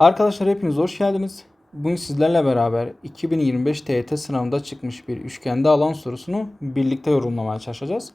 Arkadaşlar hepiniz hoş geldiniz. Bugün sizlerle beraber 2025 TYT sınavında çıkmış bir üçgende alan sorusunu birlikte yorumlamaya çalışacağız.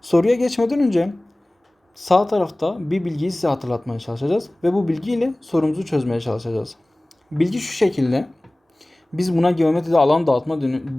Soruya geçmeden önce sağ tarafta bir bilgiyi size hatırlatmaya çalışacağız ve bu bilgiyle sorumuzu çözmeye çalışacağız. Bilgi şu şekilde. Biz buna geometride alan dağıtma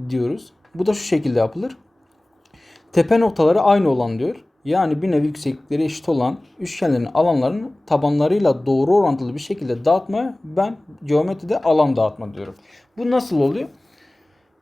diyoruz. Bu da şu şekilde yapılır. Tepe noktaları aynı olan diyor. Yani bir nevi yükseklikleri eşit olan üçgenlerin alanlarını tabanlarıyla doğru orantılı bir şekilde dağıtmaya ben geometride alan dağıtma diyorum. Bu nasıl oluyor?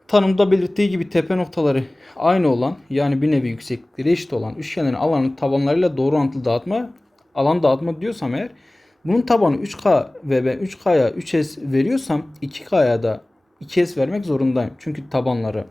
Tanımda belirttiği gibi tepe noktaları aynı olan yani bir nevi yükseklikleri eşit olan üçgenlerin alanını tabanlarıyla doğru orantılı dağıtma alan dağıtma diyorsam eğer bunun tabanı 3K ve ben 3K'ya 3S veriyorsam 2K'ya da 2S vermek zorundayım. Çünkü tabanları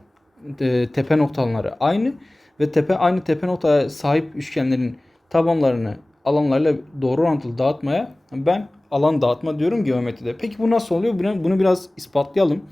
e, tepe noktaları aynı ve tepe aynı tepe noktaya sahip üçgenlerin tabanlarını alanlarıyla doğru orantılı dağıtmaya ben alan dağıtma diyorum geometride. Peki bu nasıl oluyor? Bunu, biraz ispatlayalım.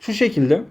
Şu şekilde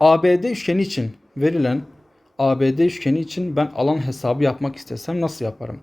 ABD üçgeni için verilen ABD üçgeni için ben alan hesabı yapmak istesem nasıl yaparım?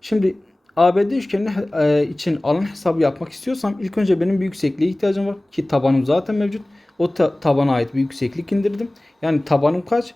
Şimdi ABD üçgeni e, için alan hesabı yapmak istiyorsam ilk önce benim bir yüksekliğe ihtiyacım var ki tabanım zaten mevcut. O ta- tabana ait bir yükseklik indirdim. Yani tabanım kaç?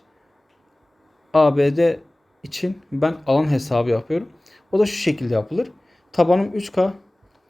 ABD için ben alan hesabı yapıyorum. O da şu şekilde yapılır. Tabanım 3K,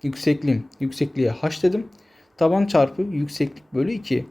yüksekliğim, yüksekliğe h dedim. Taban çarpı yükseklik bölü 2.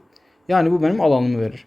Yani bu benim alanımı verir.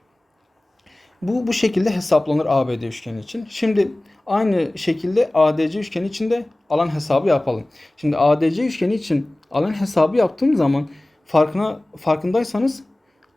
Bu bu şekilde hesaplanır ABD üçgeni için. Şimdi aynı şekilde ADC üçgeni için de alan hesabı yapalım. Şimdi ADC üçgeni için alan hesabı yaptığım zaman farkına farkındaysanız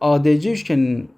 ADC üçgeninin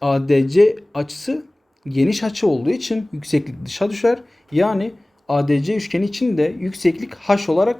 ADC açısı geniş açı olduğu için yükseklik dışa düşer. Yani ADC üçgeni için de yükseklik h olarak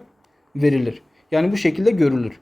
verilir. Yani bu şekilde görülür.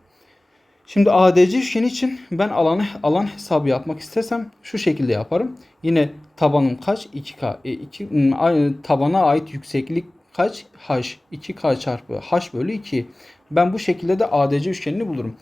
Şimdi ADC üçgeni için ben alanı alan hesabı yapmak istesem şu şekilde yaparım. Yine tabanım kaç? 2K. E, 2, aynı tabana ait yükseklik kaç? H. 2K çarpı H bölü 2. Ben bu şekilde de ADC üçgenini bulurum.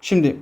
Şimdi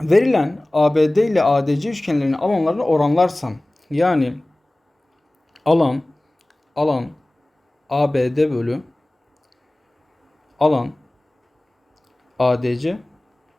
verilen ABD ile ADC üçgenlerinin alanlarını oranlarsam yani alan alan ABD bölü alan ADC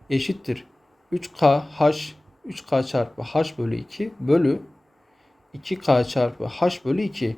eşittir 3K H 3K çarpı H bölü 2 bölü 2K çarpı H bölü 2.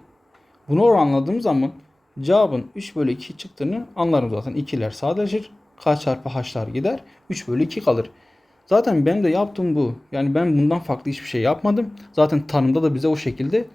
Bunu oranladığım zaman cevabın 3 bölü 2 çıktığını anlarım zaten. 2'ler sadeleşir. K çarpı H'lar gider. 3 bölü 2 kalır. Zaten benim de yaptığım bu. Yani ben bundan farklı hiçbir şey yapmadım. Zaten tanımda da bize o şekilde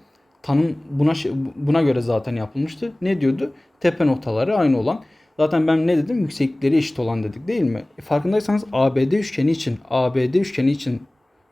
tanım buna şey- buna göre zaten yapılmıştı. Ne diyordu? Tepe noktaları aynı olan. Zaten ben ne dedim? Yükseklikleri eşit olan dedik değil mi? E, farkındaysanız ABD üçgeni için ABD üçgeni için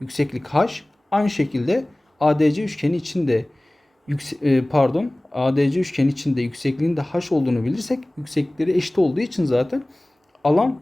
yükseklik h aynı şekilde ADC üçgeni için de yükse- e, pardon ADC üçgeni için de yüksekliğin de h olduğunu bilirsek yükseklikleri eşit olduğu için zaten alan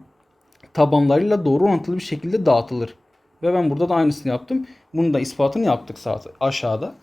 tabanlarıyla doğru orantılı bir şekilde dağıtılır. Ve ben burada da aynısını yaptım. Bunun da ispatını yaptık zaten aşağıda.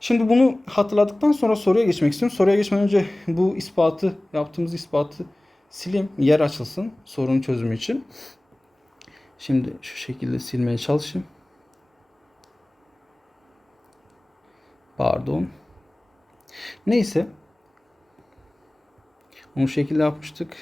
Şimdi bunu hatırladıktan sonra soruya geçmek istiyorum. Soruya geçmeden önce bu ispatı, yaptığımız ispatı sileyim. Yer açılsın sorunun çözümü için. Şimdi şu şekilde silmeye çalışayım. Pardon. Neyse. Onu şekilde yapmıştık.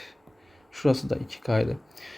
Şurası da 2K'ydı.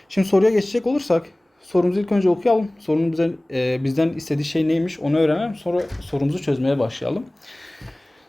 Şimdi soruya geçecek olursak sorumuzu ilk önce okuyalım. Sorunun bize, e, bizden istediği şey neymiş onu öğrenelim. Sonra sorumuzu çözmeye başlayalım.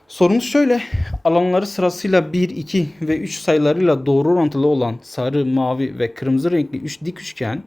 Sorumuz şöyle. Alanları sırasıyla 1, 2 ve 3 sayılarıyla doğru orantılı olan sarı, mavi ve kırmızı renkli 3 dik üçgen.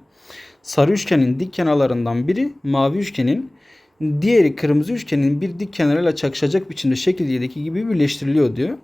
Sarı üçgenin dik kenarlarından biri mavi üçgenin diğeri kırmızı üçgenin bir dik kenarıyla çakışacak biçimde şekil 7'deki gibi birleştiriliyor diyor.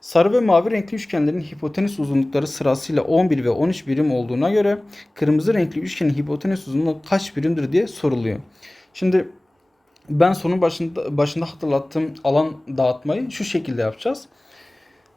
Sarı ve mavi renkli üçgenlerin hipotenüs uzunlukları sırasıyla 11 ve 13 birim olduğuna göre kırmızı renkli üçgenin hipotenüs uzunluğu kaç birimdir diye soruluyor. Şimdi ben sorunun başında, başında hatırlattığım alan dağıtmayı şu şekilde yapacağız.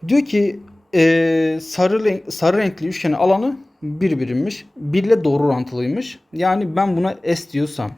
Diyor ki e, sarı, renk, sarı renkli üçgenin alanı 1 birimmiş. 1 ile doğru orantılıymış. Yani ben buna S diyorsam,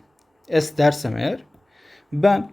S dersem eğer ben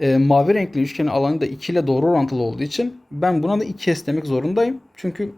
e, mavi renkli üçgenin alanı da 2 ile doğru orantılı olduğu için ben buna da 2S demek zorundayım. Çünkü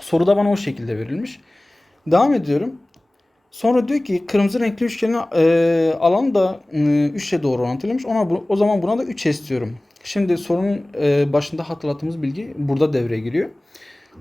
soruda bana o şekilde verilmiş. Devam ediyorum. Sonra diyor ki kırmızı renkli üçgenin e, alanı da e, 3 ile doğru orantılıymış. Ona bu, o zaman buna da 3S diyorum. Şimdi sorunun e, başında hatırlattığımız bilgi burada devreye giriyor.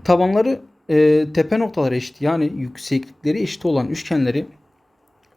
Tabanları e, tepe noktaları eşit yani yükseklikleri eşit olan üçgenleri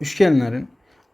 üçgenlerin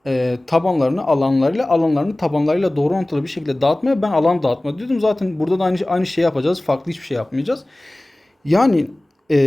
e, tabanlarını alanlarıyla alanlarını tabanlarıyla doğru orantılı bir şekilde dağıtmaya ben alan dağıtma diyordum. Zaten burada da aynı, aynı şeyi yapacağız. Farklı hiçbir şey yapmayacağız. Yani e,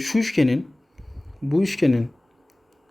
şu üçgenin bu üçgenin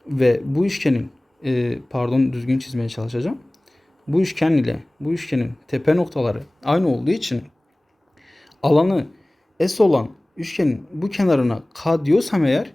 ve bu üçgenin e, pardon düzgün çizmeye çalışacağım. Bu üçgen ile bu üçgenin tepe noktaları aynı olduğu için alanı S olan üçgenin bu kenarına K diyorsam eğer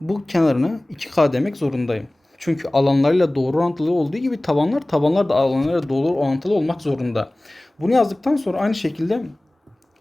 bu kenarına 2K demek zorundayım. Çünkü alanlarıyla doğru orantılı olduğu gibi tabanlar tabanlar da alanlarıyla doğru orantılı olmak zorunda. Bunu yazdıktan sonra aynı şekilde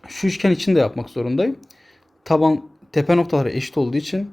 şu üçgen için de yapmak zorundayım. Taban tepe noktaları eşit olduğu için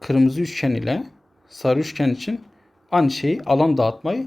kırmızı üçgen ile sarı üçgen için aynı şeyi alan dağıtmayı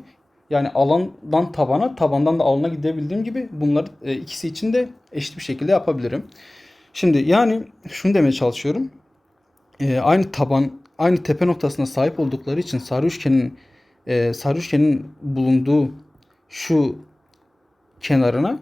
yani alandan tabana tabandan da alana gidebildiğim gibi bunları e, ikisi için de eşit bir şekilde yapabilirim. Şimdi yani şunu demeye çalışıyorum. E, aynı taban aynı tepe noktasına sahip oldukları için sarı üçgenin e, sarı üçgenin bulunduğu şu kenarına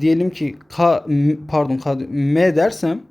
diyelim ki K pardon K M dersem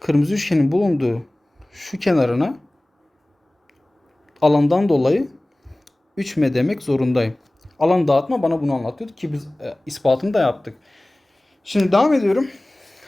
kırmızı üçgenin bulunduğu şu kenarına alandan dolayı 3M demek zorundayım. Alan dağıtma bana bunu anlatıyordu ki biz e, ispatını da yaptık. Şimdi devam ediyorum.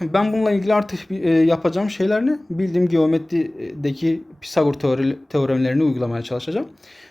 Ben bununla ilgili artık e, yapacağım şeyler ne? Bildiğim geometrideki Pisagor teori, teoremlerini uygulamaya çalışacağım.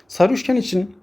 Sarı üçgen için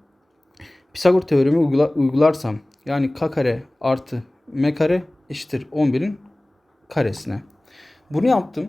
Pisagor teoremi uygula, uygularsam yani k kare artı m kare eşittir 11'in karesine. Bunu yaptım.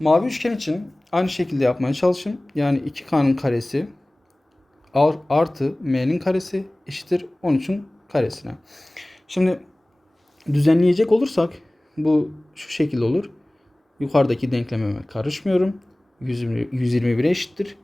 Mavi üçgen için aynı şekilde yapmaya çalışayım. Yani 2k'nın karesi ar- artı m'nin karesi eşittir 13'ün karesine. Şimdi düzenleyecek olursak bu şu şekilde olur. Yukarıdaki denklemime karışmıyorum. 120, 121'e eşittir.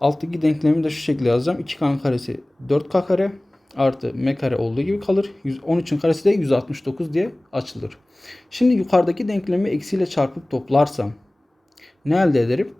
Alttaki denklemimi de şu şekilde yazacağım. 2k'nın karesi 4k kare artı m kare olduğu gibi kalır. 113'ün karesi de 169 diye açılır. Şimdi yukarıdaki denklemi eksiyle çarpıp toplarsam ne elde ederim?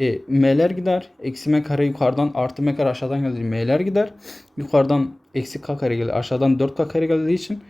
E, m'ler gider. Eksi m kare yukarıdan artı m kare aşağıdan geldiği m'ler gider. Yukarıdan eksi k kare gelir. Aşağıdan 4k kare geldiği için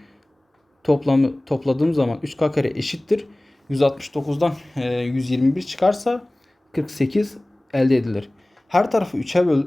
toplamı topladığım zaman 3k kare eşittir. 169'dan e, 121 çıkarsa 48 elde edilir. Her tarafı 3'e böl,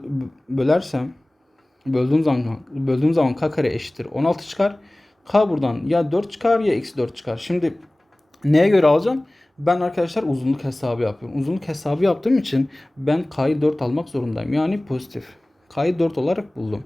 bölersem böldüğüm zaman böldüğüm zaman k kare eşittir 16 çıkar. K buradan ya 4 çıkar ya eksi 4 çıkar. Şimdi neye göre alacağım? Ben arkadaşlar uzunluk hesabı yapıyorum. Uzunluk hesabı yaptığım için ben K'yı 4 almak zorundayım. Yani pozitif. K'yı 4 olarak buldum.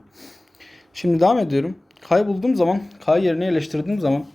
Şimdi devam ediyorum. K'yı bulduğum zaman K yerine yerleştirdiğim zaman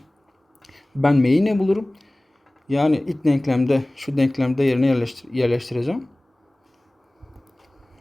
ben M'yi ne bulurum? Yani ilk denklemde şu denklemde yerine yerleştir yerleştireceğim.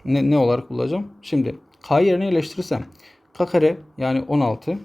Ne, ne olarak bulacağım? Şimdi K yerine yerleştirirsem K kare yani 16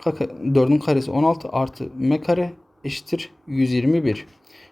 K 4'ün karesi 16 artı M kare eşittir 121.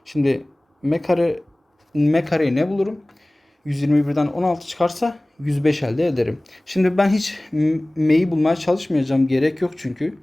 Şimdi M kare M kareyi ne bulurum? 121'den 16 çıkarsa 105 elde ederim. Şimdi ben hiç M'yi bulmaya çalışmayacağım. Gerek yok çünkü.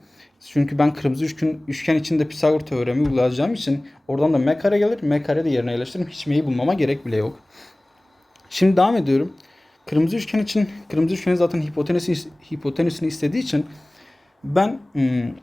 Çünkü ben kırmızı üçgen, üçgen içinde Pisagor teoremi uygulayacağım için oradan da M kare gelir. M kare de yerine yerleştiririm. Hiç M'yi bulmama gerek bile yok. Şimdi devam ediyorum. Kırmızı üçgen için kırmızı üçgenin zaten hipotenüsünü, hipotenüsünü istediği için ben ım,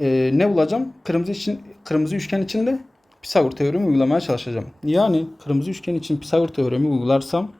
e, ne bulacağım? Kırmızı için kırmızı üçgen için de Pisagor teoremi uygulamaya çalışacağım. Yani kırmızı üçgen için Pisagor teoremi uygularsam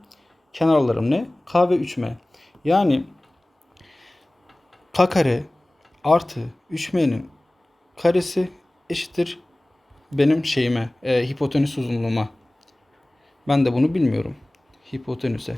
kenarlarım ne? K ve 3M. Yani K kare artı 3M'nin karesi eşittir benim şeyime, e, hipotenüs uzunluğuma. Ben de bunu bilmiyorum. Hipotenüse.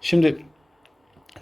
Şimdi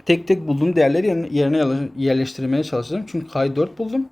tek tek bulduğum değerleri yerine, yerleştirmeye çalışacağım. Çünkü K'yı 4 buldum.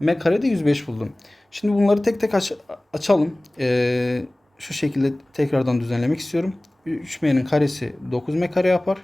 M karede 105 buldum. Şimdi bunları tek tek aç, açalım. Ee, şu şekilde tekrardan düzenlemek istiyorum. 3M'nin karesi 9M kare yapar.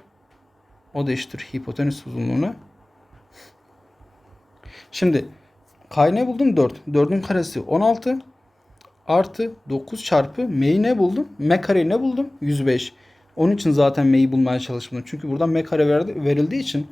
O da eşittir hipotenüs uzunluğuna. Şimdi K'yı buldum? 4. 4'ün karesi 16 artı 9 çarpı M'yi ne buldum? M kareyi ne buldum? 105. Onun için zaten M'yi bulmaya çalıştım. Çünkü buradan M kare verildiği için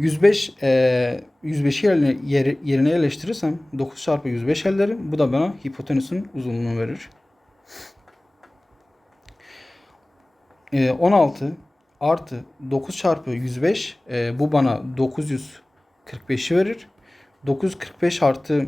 105 e, 105'i yerine, yer, yerine yerleştirirsem 9 çarpı 105 elde ederim. Bu da bana hipotenüsün uzunluğunu verir. E, 16 artı 9 çarpı 105 e, bu bana 945'i verir. 945 artı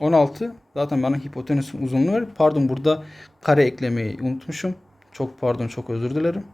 16 zaten bana hipotenüsün uzunluğu verir. Pardon burada kare eklemeyi unutmuşum. Çok pardon çok özür dilerim.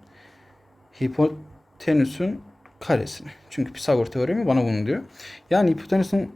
Hipotenüsün karesini. Çünkü Pisagor teoremi bana bunu diyor. Yani hipotenüsün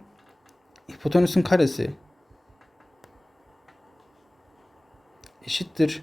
hipotenüsün karesi eşittir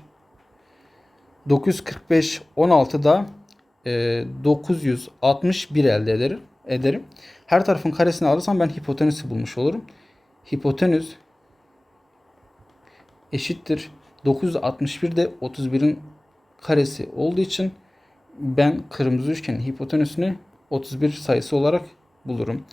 945 16'da e, 961 elde ederim. ederim. Her tarafın karesini alırsam ben hipotenüsü bulmuş olurum. Hipotenüs eşittir 961 de 31'in karesi olduğu için ben kırmızı üçgenin hipotenüsünü 31 sayısı olarak bulurum.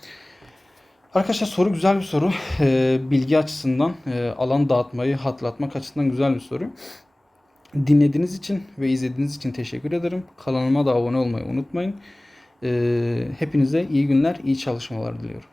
Arkadaşlar soru güzel bir soru. Ee, bilgi açısından, e, alan dağıtmayı hatırlatmak açısından güzel bir soru. Dinlediğiniz için ve izlediğiniz için teşekkür ederim. Kanalıma da abone olmayı unutmayın. Ee, hepinize iyi günler, iyi çalışmalar diliyorum.